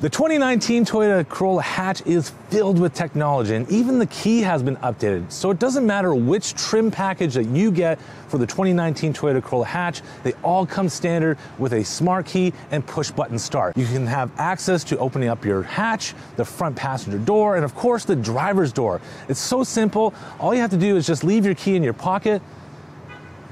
The 2019 Toyota Corolla hatch is filled with technology and even the key has been updated. So it doesn't matter which trim package that you get for the 2019 Toyota Corolla hatch, they all come standard with a smart key and push button start. You can have access to opening up your hatch, the front passenger door, and of course the driver's door. It's so simple. All you have to do is just leave your key in your pocket,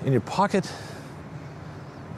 in your pocket.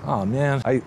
Oh man, I,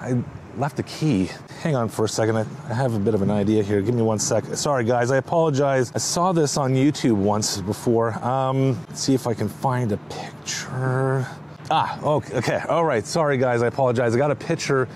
I left the key. Hang on for a second. I, have a bit of an idea here. Give me one sec. Sorry, guys. I apologize. I saw this on YouTube once before. Um, let's see if I can find a picture. Ah, okay. okay. All right. Sorry, guys. I apologize. I got a picture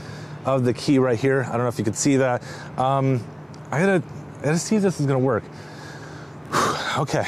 of the key right here. I don't know if you can see that. Um, I gotta, I gotta see if this is gonna work. okay.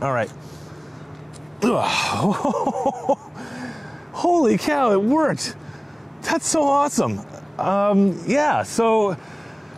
All right. Holy cow! It worked. That's so awesome. Um, yeah, so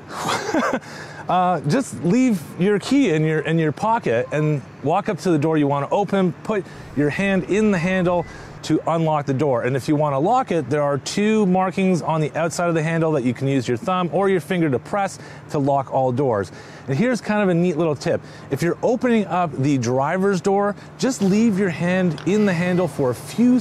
uh, just leave your key in your in your pocket and walk up to the door you want to open. Put your hand in the handle to unlock the door. And if you want to lock it, there are two markings on the outside of the handle that you can use your thumb or your finger to press to lock all doors. And here's kind of a neat little tip. If you're opening up the driver's door, just leave your hand in the handle for a few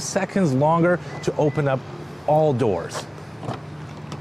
seconds longer to open up all doors.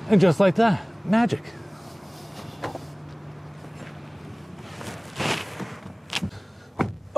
And just like that, magic.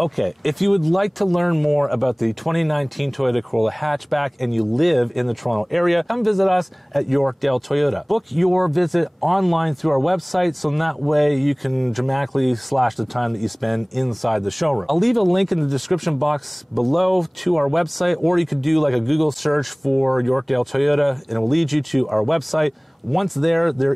Okay, if you would like to learn more about the 2019 Toyota Corolla hatchback and you live in the Toronto area, come visit us at Yorkdale Toyota. Book your visit online through our website so that way you can dramatically slash the time that you spend inside the showroom. I'll leave a link in the description box below to our website, or you could do like a Google search for Yorkdale Toyota and it will lead you to our website. Once there, there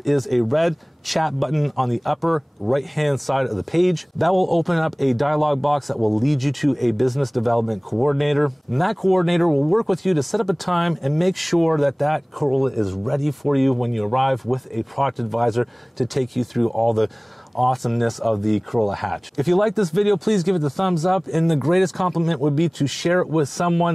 is a red chat button on the upper right hand side of the page. That will open up a dialog box that will lead you to a business development coordinator. And that coordinator will work with you to set up a time and make sure that that Corolla is ready for you when you arrive with a product advisor to take you through all the awesomeness of the Corolla hatch. If you like this video, please give it the thumbs up. And the greatest compliment would be to share it with someone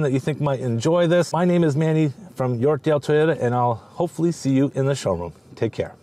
that you think might enjoy this. My name is Manny from Yorkdale Toyota, and I'll hopefully see you in the showroom. Take care.